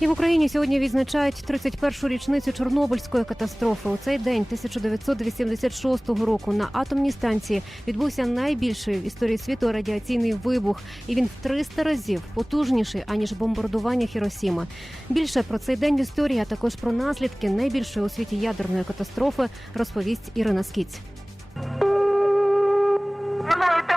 І в Україні сьогодні відзначають 31-шу річницю Чорнобильської катастрофи. У цей день 1986 року на атомній станції відбувся найбільший в історії світу радіаційний вибух, і він в 300 разів потужніший аніж бомбардування Хіросіми. Більше про цей день в історії, а також про наслідки найбільшої у світі ядерної катастрофи розповість Ірина Скіць.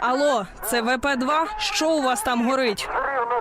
Алло, це ВП-2? Що у вас там горить?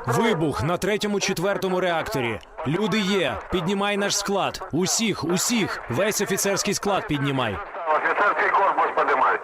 Вибух на третьому четвертому реакторі. Люди є. Піднімай наш склад. Усіх, усіх. Весь офіцерський склад піднімай. Офіцерський корпус подимай.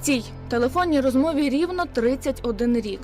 Цій телефонній розмові рівно 31 рік.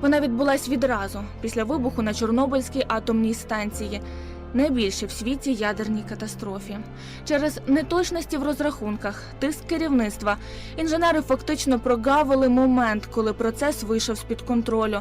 Вона відбулась відразу після вибуху на Чорнобильській атомній станції, найбільшій в світі ядерній катастрофі. Через неточності в розрахунках, тиск керівництва, інженери фактично прогавили момент, коли процес вийшов з-під контролю.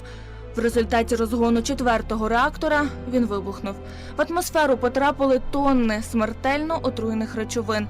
В результаті розгону четвертого реактора він вибухнув. В атмосферу потрапили тонни смертельно отруєних речовин.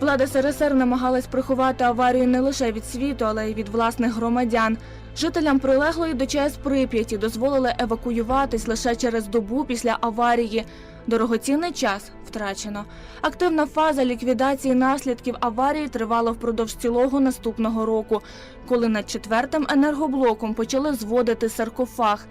Влада СРСР намагалась приховати аварію не лише від світу, але й від власних громадян. Жителям прилеглої до ЧАЕС Прип'яті дозволили евакуюватись лише через добу після аварії. Дорогоцінний час втрачено. Активна фаза ліквідації наслідків аварії тривала впродовж цілого наступного року, коли над четвертим енергоблоком почали зводити саркофаг.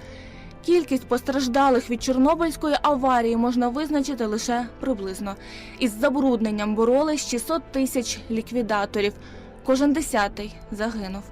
Кількість постраждалих від Чорнобильської аварії можна визначити лише приблизно. Із забрудненням боролись 600 тисяч ліквідаторів. Кожен десятий загинув.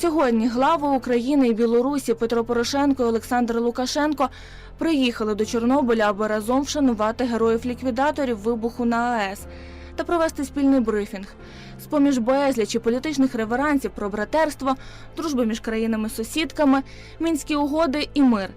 Сьогодні глави України і Білорусі Петро Порошенко і Олександр Лукашенко приїхали до Чорнобиля, аби разом вшанувати героїв-ліквідаторів вибуху на АЕС та провести спільний брифінг. З-поміж безлічі політичних реверансів про братерство, дружби між країнами-сусідками, мінські угоди і мир.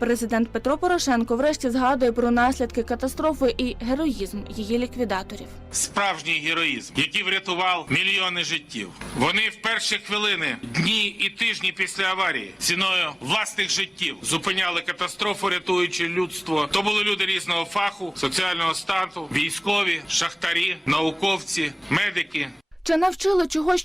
Президент Петро Порошенко врешті згадує про наслідки катастрофи і героїзм її ліквідаторів. справжній героїзм, який врятував мільйони життів. Вони в перші хвилини, дні і тижні після аварії ціною власних життів зупиняли катастрофу, рятуючи людство. То були люди різного фаху, соціального стату, військові, шахтарі, науковці, медики. Чи навчило чогось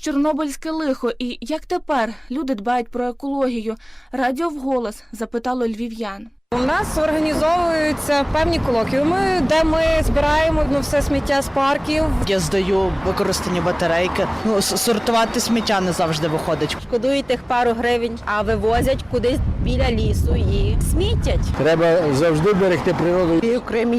чорнобильське лихо, і як тепер люди дбають про екологію? Радіо вголос запитало львів'ян. У нас організовуються певні колоквіуми, де ми збираємо ну, все сміття з парків. Я здаю використані батарейки. Ну, сортувати сміття не завжди виходить. шкодують тих пару гривень, а вивозять кудись біля лісу і смітять. Треба завжди берегти природу. І окремі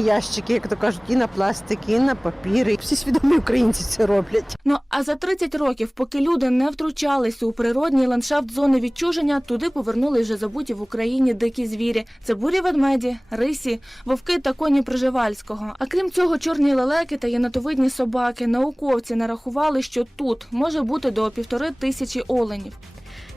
ящики, як то кажуть, і на пластик, і на папір. І Всі свідомі українці це роблять. Ну а за 30 років, поки люди не втручалися у природній ландшафт зони відчуження, туди повернули вже забуті в Україні дикі звірі. Це бурі ведмеді, рисі, вовки та коні Приживальського. А крім цього, чорні лелеки та єнотовидні собаки. Науковці нарахували, що тут може бути до півтори тисячі оленів.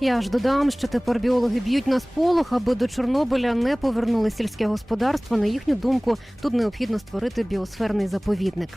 Я ж додам, що тепер біологи б'ють на сполох, аби до Чорнобиля не повернули сільське господарство. На їхню думку, тут необхідно створити біосферний заповідник.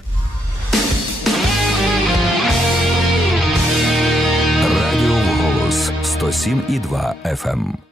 Радіо Голос 107,2 FM.